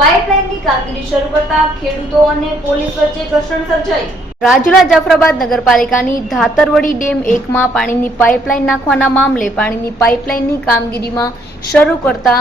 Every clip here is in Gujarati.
પાઇપલાઇનની કામગીરી શરૂ કરતા ખેડૂતો અને પોલીસ વચ્ચે ઘર્ષણ સર્જાઈ રાજુલા જાફરાબાદ નગરપાલિકાની ધાતરવડી ડેમ એકમાં પાણીની પાઇપલાઇન નાખવાના મામલે પાણીની પાઇપલાઇનની કામગીરીમાં શરૂ કરતા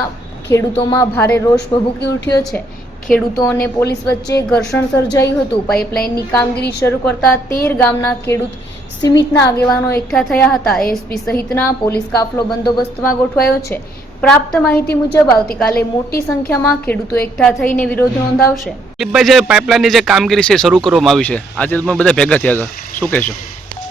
ખેડૂતોમાં ભારે રોષ ભભૂકી ઉઠ્યો છે. ખેડૂતો અને પોલીસ વચ્ચે ઘર્ષણ સર્જાયું હતું. પાઇપલાઇનની કામગીરી શરૂ કરતા તેર ગામના ખેડૂત સિમિતના આગેવાનો એકઠા થયા હતા. એસપી સહિતના પોલીસ કાફલો બંદોબસ્તમાં ગોઠવાયો છે. પ્રાપ્ત માહિતી મુજબ આવતીકાલે મોટી સંખ્યામાં ખેડૂતો એકઠા થઈને વિરોધ નોંધાવશે. દિલીપભાઈ જે પાઇપલાઇનની જે કામગીરી છે એ શરૂ કરવામાં આવી છે. આજે તમે બધા ભેગા થયા હતા. શું કહેશો?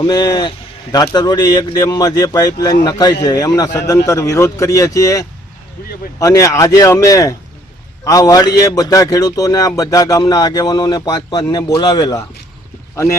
અમે ધાતરવડી એક ડેમમાં જે પાઇપલાઇન નખાય છે એમના સદંતર વિરોધ કરીએ છીએ. અને આજે અમે આ વાડીએ બધા ખેડૂતોને આ બધા ગામના આગેવાનોને પાંચ પાંચને બોલાવેલા. અને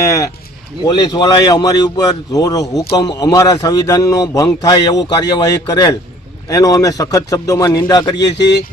પોલીસવાળાએ અમારી ઉપર જોર હુકમ અમારા સંવિધાનનો ભંગ થાય એવું કાર્યવાહી કરેલ. એનો અમે સખત શબ્દોમાં નિંદા કરીએ છીએ.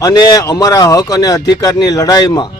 અને અમારા હક અને અધિકારની લડાઈમાં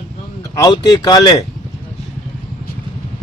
આવતીકાલે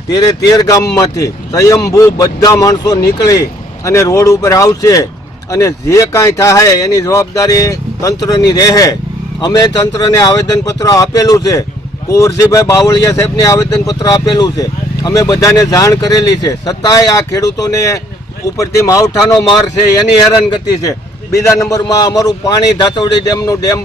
તેરે તેર ગામમાંથી સ્વયંભૂ બધા માણસો નીકળી અને રોડ ઉપર આવશે અને જે કાંઈ થાય એની જવાબદારી તંત્રની રહે. અમે તંત્રને આવેદનપત્ર આપેલું છે. કુંવરજીભાઈ બાવળિયા સાહેબને આવેદનપત્ર આપેલું છે. અમે બધાને જાણ કરેલી છે. છતાંય આ ખેડૂતોને ઉપરથી માવઠાનો માર છે. એની હેરાનગતિ છે. બીજા નંબરમાં અમારું પાણી ધાતવડી ડેમનું ડેમ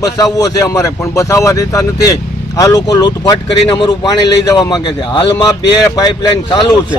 બસાવવો છે અમારે, પણ બસાવવા દેતા નથી. આ લોકો લૂંટફાટ કરીને અમારું પાણી લઈ જવા માંગે છે. હાલમાં બે પાઇપલાઇન ચાલુ છે.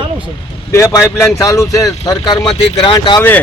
બે પાઇપલાઇન ચાલુ છે. સરકારમાંથી ગ્રાન્ટ આવે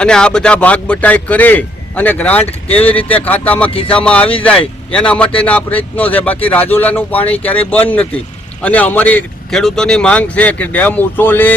અને આ બધા ભાગ બટાઈ કરી અને ગ્રાન્ટ કેવી રીતે ખાતામાં ખિસ્સામાં આવી જાય, એના માટેના પ્રયત્નો છે. બાકી રાજુલાનું પાણી ક્યારેય બંધ નથી. અને અમારી ખેડૂતોની માંગ છે કે ડેમ ઊંચો લે.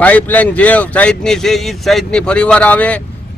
પાઇપલાઇન જે સાઈઝની છે એ જ સાઈઝની ફરીવાર આવે.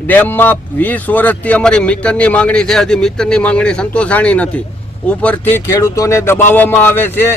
ડેમમાં વીસ વર્ષથી અમારી મીટરની માંગણી છે. હજી મીટરની માંગણી સંતોષાણી નથી. ઉપરથી ખેડૂતોને દબાવવામાં આવે છે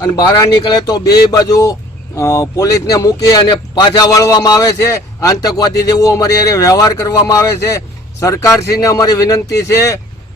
અને બહાર નીકળે તો બે બાજુ પોલીસને મૂકી અને પાછા વાળવામાં આવે છે. આતંકવાદી જેવું અમારી અરે વ્યવહાર કરવામાં આવે છે. સરકારશ્રીને અમારી વિનંતી છે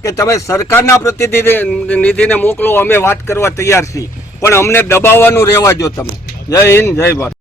કે તમે સરકારના પ્રતિનિધિને મોકલો. અમે વાત કરવા તૈયાર છીએ. પણ અમને દબાવવાનું રહેવા જો તમે. જય હિન્દ, જય ભારત.